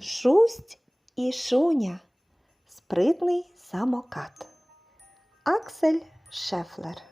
Шусть і шуня. Спритний самокат. Аксель Шефлер.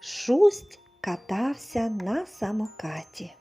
Шусть катався на самокаті.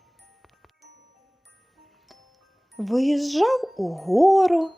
Виїжджав угору,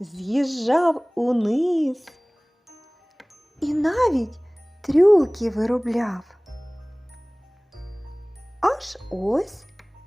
з'їжджав униз і навіть трюки виробляв. Аж ось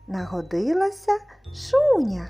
нагодилася шуня.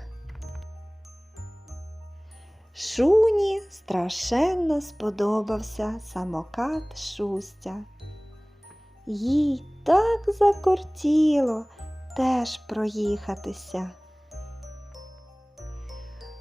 Шуні страшенно сподобався самокат Шустя. Їй так закортіло теж проїхатися.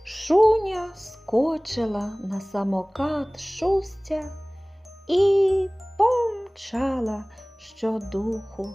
Шуня скочила на самокат Шустя і помчала щодуху.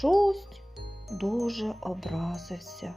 Шусть дуже образився.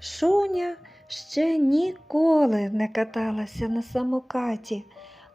Шуня ще ніколи не каталася на самокаті,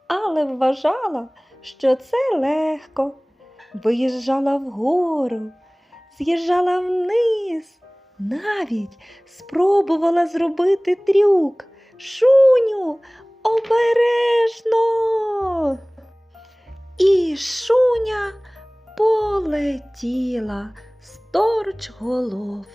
але вважала, що це легко. Виїжджала вгору, з'їжджала вниз, навіть спробувала зробити трюк. Шуню, обережно. І шуня полетіла сторч голов.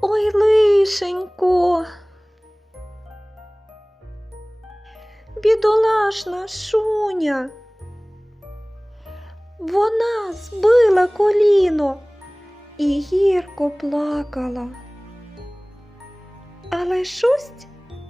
Ой, лишенько. Бідолашна шуня. Вона збила коліно і гірко плакала. Але шусть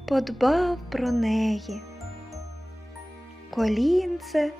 подбав про неї. Колінце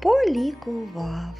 полікував.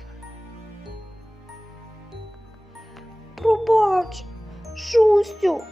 Пробач, Шустю,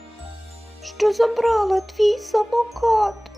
що забрала твій самокат,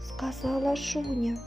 сказала Шуня.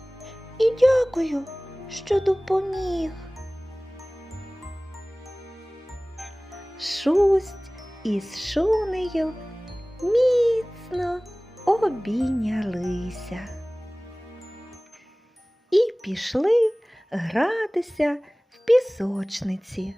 І дякую, що допоміг. Шусть із шунею міцно обійнялися і пішли гратися в пісочниці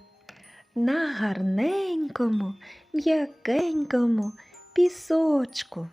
на гарненькому, м'якенькому пісочку.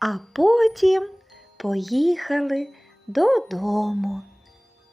А потім поїхали додому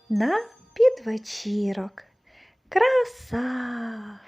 на підвечірок. Краса!